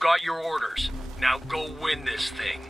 got your orders. Now go win this thing.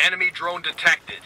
Enemy drone detected.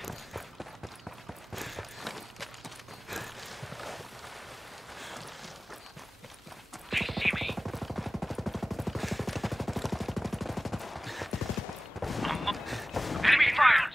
They see me. Um, enemy fires!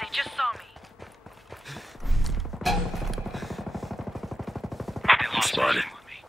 They just saw me. They lost Spotted. visual on me.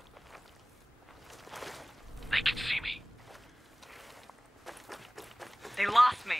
They can see me. They lost me.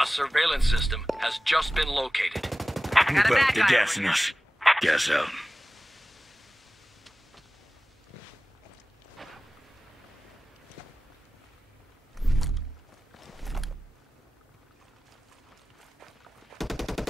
A surveillance system has just been located. Got a Move bad out. They're gassing us. Gas out.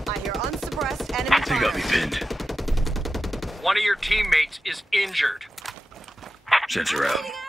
I hear unsuppressed enemy They got fire. me pinned. One of your teammates is injured. Sensor out. Bleeding out!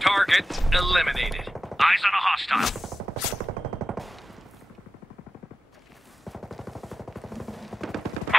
Target eliminated. Eyes on a hostile.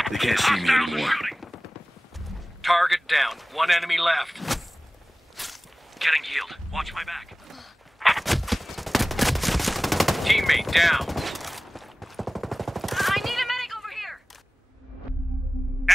They can't see me anymore. Target down. One enemy left. Getting healed. Watch my back. Teammate down. I need a medic over here.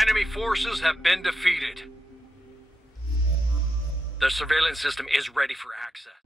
Enemy forces have been defeated. The surveillance system is ready for access.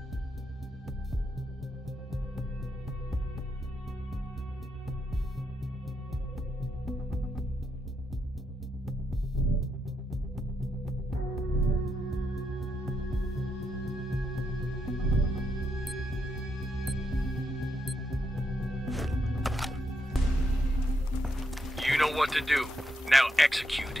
You know what to do. Now execute.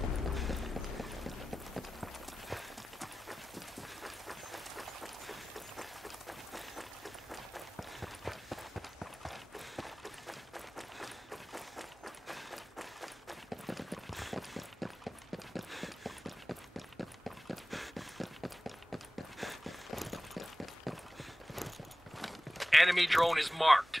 Enemy drone is marked.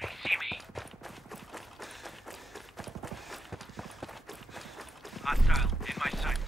They see me. Hostile in my sights.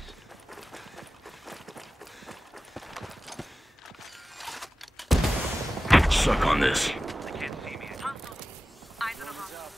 Suck on this. They can't see me. Hostile. Eyes on a hostile.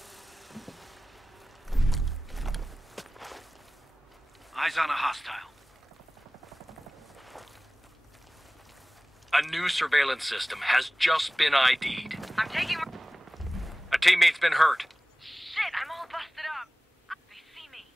Eyes on a hostile. A new surveillance system has just been ID'd. I'm taking. A teammate's been hurt. Shit, I'm all busted up. They see me.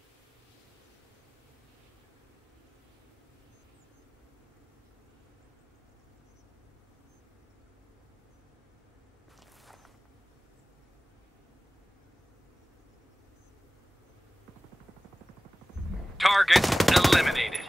Target eliminated.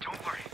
Don't worry.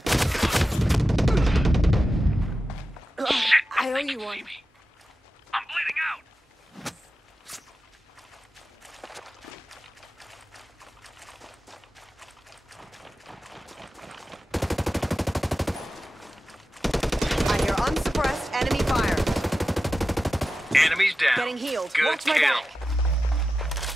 Shit, I owe you one. I'm bleeding out. I hear unsuppressed enemy fire. Enemies down. Getting healed. Good Watch my kill.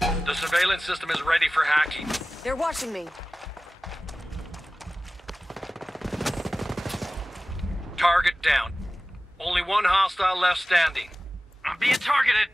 back. The surveillance system is ready for hacking. They're watching me. Target down. Only one hostile left standing. I'm being targeted.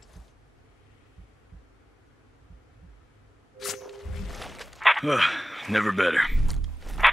Ugh, never better.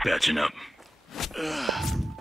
Patching up. I'm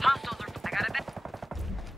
hostiles are. I got a bit.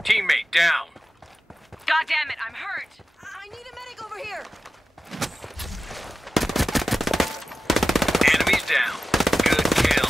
Teammate down. God damn it, I'm hurt. I need a medic over here. Enemies down. Good kill.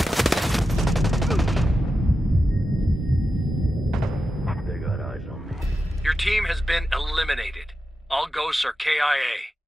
They got eyes on me. Your team has been eliminated. All ghosts are KIA.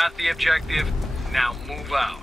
Got the objective. Now move out.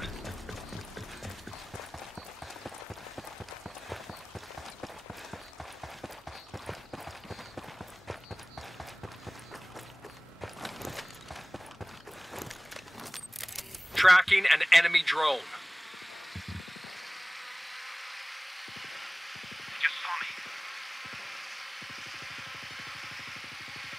Tracking an enemy drone.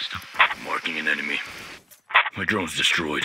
I lost. Marking an enemy. My drone's destroyed.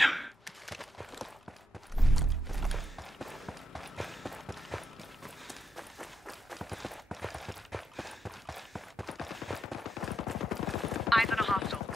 Eyes on a hostile.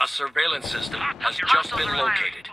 A surveillance system ah, has just been are live. located.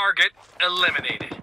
Target eliminated.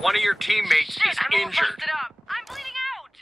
One of your teammates Shit, is I'm injured. I'm bleeding out.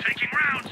Taking rounds.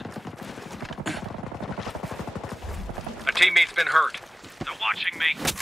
A teammate's been hurt. They're watching me.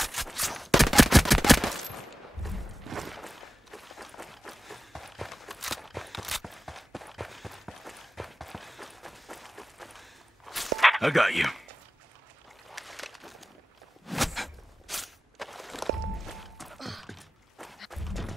I got you.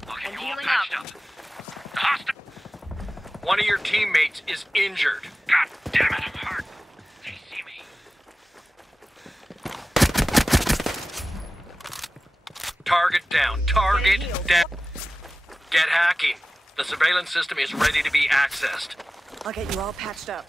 Okay, you all patched up. up. Hostile. One of your teammates is injured. God damn it, I'm hurt. They see me. Target down. Target down. Get hacking. The surveillance system is ready to be accessed. I'll get you all patched up.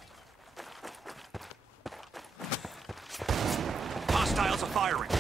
Hostiles are firing.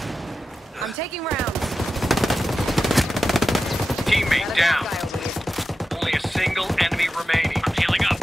I'm taking rounds. Teammate Got a bad down. guy over here. Only a single enemy remaining. I'm healing up.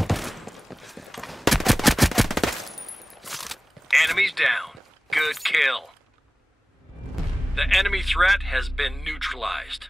Enemies down. Good kill. The enemy threat has been neutralized.